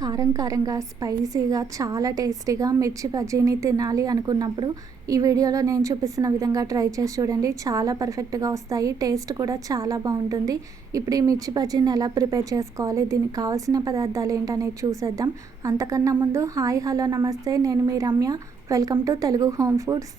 కారం కారంగా స్పైసీగా చాలా టేస్టీగా మిర్చి బజ్జీని తినాలి అనుకున్నప్పుడు ఈ వీడియోలో నేను చూపిస్తున్న విధంగా ట్రై చేసి చూడండి. చాలా పర్ఫెక్ట్గా వస్తాయి. టేస్ట్ కూడా చాలా బాగుంటుంది. ఇప్పుడు ఈ మిర్చి బజ్జీని ఎలా ప్రిపేర్ చేసుకోవాలి? దీనికి కావాల్సిన పదార్థాలు ఏంటనేది చూసేద్దాం. అంతకన్నా ముందు హాయ్ హలో నమస్తే. నేను మీ Ramya. Welcome to Telugu home foods.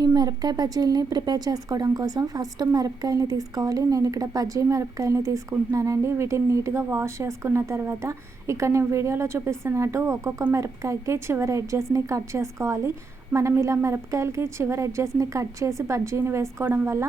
ఈ మిరపకాయ బజ్జీలని ప్రిపేర్ చేసుకోవడం కోసం ఫస్ట్ మిరపకాయలని తీసుకోవాలి. నేను ఇక్కడ బజ్జీ మిరపకాయలని తీసుకుంటున్నానండి. వీటిని నీట్గా వాష్ చేసుకున్న తర్వాత ఇక్కడ నేను వీడియోలో చూపిస్తున్నట్టు ఒక్కొక్క మిరపకాయకి చివరి ఎడ్జెస్ని కట్ చేసుకోవాలి. మనం ఇలా మిరపకాయలకి చివరి ఎడ్జెస్ని కట్ చేసి బజ్జీని వేసుకోవడం వల్ల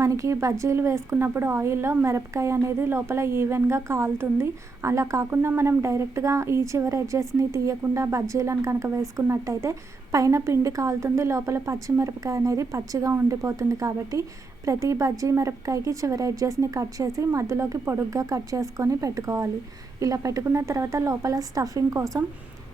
మనకి బజ్జీలు వేసుకున్నప్పుడు ఆయిల్లో మిరపకాయ అనేది లోపల ఈవెన్గా కాలుతుంది. అలా కాకుండా మనం డైరెక్ట్గా ఈ చివరి ఎడ్జెస్ని తీయకుండా బజ్జీలను కనుక వేసుకున్నట్టయితే పైన పిండి కాలుతుంది లోపల పచ్చి మిరపకాయ అనేది పచ్చిగా ఉండిపోతుంది కాబట్టి ప్రతి బజ్జీ మిరపకాయకి చివరి ఎడ్జెస్ని కట్ చేసి మధ్యలోకి పొడుగ్గా కట్ చేసుకొని పెట్టుకోవాలి. ఇలా పెట్టుకున్న తర్వాత లోపల స్టఫింగ్ కోసం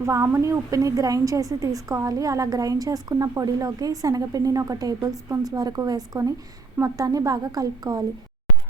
వాముని ఉప్పుని గ్రైండ్ చేసి తీసుకోవాలి. అలా గ్రైండ్ చేసుకున్న పొడిలోకి శనగపిండిని ఒక టేబుల్ స్పూన్స్ వరకు వేసుకొని మొత్తాన్ని బాగా కలుపుకోవాలి.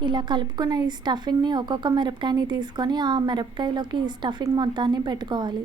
ఇలా కలుపుకున్న ఈ స్టఫింగ్ని ఒక్కొక్క మిరపకాయని తీసుకొని ఆ మిరపకాయలోకి ఈ స్టఫింగ్ మొత్తాన్ని పెట్టుకోవాలి.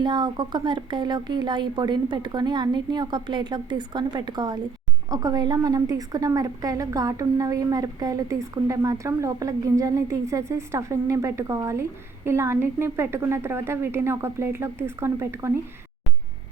ఇలా ఒక్కొక్క మిరపకాయలోకి ఇలా ఈ పొడిని పెట్టుకొని అన్నిటినీ ఒక ప్లేట్లోకి తీసుకొని పెట్టుకోవాలి. ఒకవేళ మనం తీసుకున్న మిరపకాయలు ఘాటు ఉన్నవి మిరపకాయలు తీసుకుంటే మాత్రం లోపల గింజల్ని తీసేసి స్టఫింగ్ని పెట్టుకోవాలి. ఇలా అన్నిటిని పెట్టుకున్న తర్వాత వీటిని ఒక ప్లేట్లోకి తీసుకొని పెట్టుకొని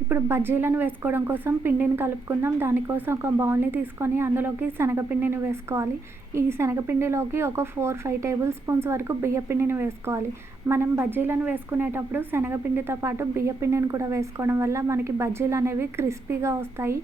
ఇప్పుడు బజ్జీలను వేసుకోవడం కోసం పిండిని కలుపుకుందాం. దానికోసం ఒక బౌల్ని తీసుకొని అందులోకి శనగపిండిని వేసుకోవాలి. ఈ శనగపిండిలోకి ఒక ఫోర్ ఫైవ్ టేబుల్ స్పూన్స్ వరకు బియ్యపిండిని వేసుకోవాలి. మనం బజ్జీలను వేసుకునేటప్పుడు శనగపిండితో పాటు బియ్యపిండిని కూడా వేసుకోవడం వల్ల మనకి బజ్జీలు అనేవి క్రిస్పీగా వస్తాయి.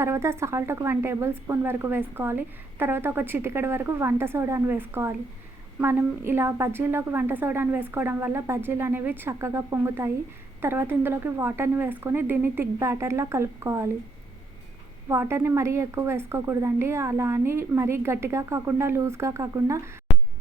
తర్వాత సాల్ట్ ఒక వన్ టేబుల్ స్పూన్ వరకు వేసుకోవాలి. తర్వాత ఒక చిటికెడు వరకు వంట సోడాని వేసుకోవాలి. మనం ఇలా బజ్జీలోకి వంట సోడాని వేసుకోవడం వల్ల బజ్జీలు అనేవి చక్కగా పొంగుతాయి. తర్వాత ఇందులోకి వాటర్ని వేసుకొని దీన్ని థిక్ బ్యాటర్లా కలుపుకోవాలి. వాటర్ని మరీ ఎక్కువ వేసుకోకూడదండి. అలా అని మరీ గట్టిగా కాకుండా లూజ్గా కాకుండా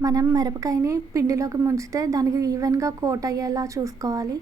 మనం మిరపకాయని పిండిలోకి ముంచితే దానికి ఈవెన్గా కోట్ అయ్యేలా చూసుకోవాలి.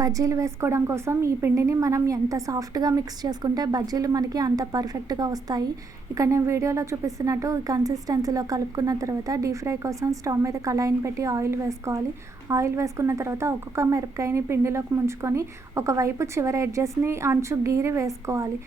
బజ్జీలు వేసుకోవడం కోసం ఈ పిండిని మనం ఎంత సాఫ్ట్గా మిక్స్ చేసుకుంటే బజ్జీలు మనకి అంత పర్ఫెక్ట్గా వస్తాయి. ఇక్కడ నేను వీడియోలో చూపిస్తున్నట్టు కన్సిస్టెన్సీలో కలుపుకున్న తర్వాత డీప్ ఫ్రై కోసం స్టవ్ మీద కళాయిని పెట్టి ఆయిల్ వేసుకోవాలి. ఆయిల్ వేసుకున్న తర్వాత ఒక్కొక్క మిరపకాయని పిండిలోకి ముంచుకొని ఒకవైపు చివరి ఎడ్జెస్ని అంచు గీరి వేసుకోవాలి.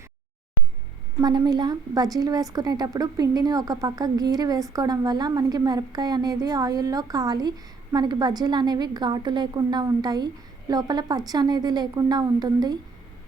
మనం ఇలా బజ్జీలు వేసుకునేటప్పుడు పిండిని ఒక పక్క గీరి వేసుకోవడం వల్ల మనకి మిరపకాయ అనేది ఆయిల్లో కాలి మనకి బజ్జీలు అనేవి ఘాటు లేకుండా ఉంటాయి. లోపల పచ్చ అనేది లేకుండా ఉంటుంది.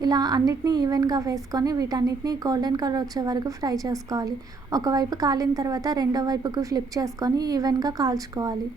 ఇలా అన్నిటినీ ఈవెన్గా వేసుకొని వీటన్నిటిని గోల్డెన్ కలర్ వచ్చే వరకు ఫ్రై చేసుకోవాలి. ఒకవైపు కాలిన తర్వాత రెండో వైపుకు ఫ్లిప్ చేసుకొని ఈవెన్గా కాల్చుకోవాలి.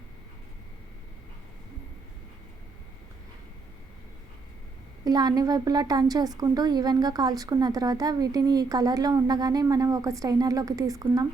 ఇలా అన్ని వైపులా టర్న్ చేసుకుంటూ ఈవెన్గా కాల్చుకున్న తర్వాత వీటిని ఈ కలర్లో ఉండగానే మనం ఒక స్ట్రైనర్లోకి తీసుకుందాం.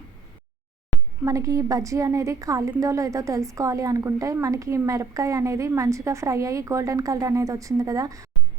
మనకి బజ్జీ అనేది కాలిందో లేదో తెలుసుకోవాలి అనుకుంటే మనకి మిరపకాయ అనేది మంచిగా ఫ్రై అయ్యి గోల్డెన్ కలర్ అనేది వచ్చింది కదా.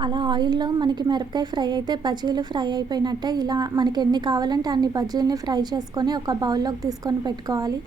అలా ఆయిల్లో మనకి మిరపకాయ ఫ్రై అయితే బజ్జీలు ఫ్రై అయిపోయినట్టే ఇలా మనకి ఎన్ని కావాలంటే అన్ని బజ్జీలని ఫ్రై చేసుకొని ఒక బౌల్లోకి తీసుకొని పెట్టుకోవాలి.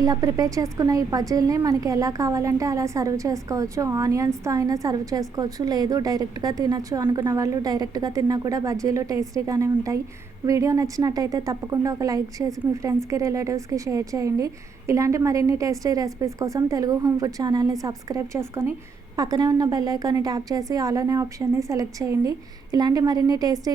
ఇలా ప్రిపేర్ చేసుకున్న ఈ బజ్జీల్ని మనకి ఎలా కావాలంటే అలా సర్వ్ చేసుకోవచ్చు. ఆనియన్స్తో అయినా సర్వ్ చేసుకోవచ్చు. లేదు డైరెక్ట్గా తినచ్చు అనుకున్న వాళ్ళు డైరెక్ట్గా తిన్నా కూడా బజ్జీలు టేస్టీగానే ఉంటాయి. వీడియో నచ్చినట్టయితే తప్పకుండా ఒక లైక్ చేసి మీ ఫ్రెండ్స్కి రిలేటివ్స్కి షేర్ చేయండి. ఇలాంటి మరిన్ని టేస్టీ రెసిపీస్ కోసం తెలుగు హోమ్ ఫుడ్ ఛానల్ని సబ్స్క్రైబ్ చేసుకొని పక్కనే ఉన్న బెల్ ఐకాన్ని ట్యాప్ చేసి ఆల్ అనే ఆప్షన్ని సెలెక్ట్ చేయండి. ఇలాంటి మరిన్ని టేస్టీ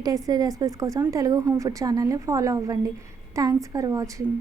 టేస్టీ రెసిపీస్ కోసం తెలుగు హోమ్ ఫుడ్ ఛానల్ని ఫాలో అవ్వండి. Thanks for watching.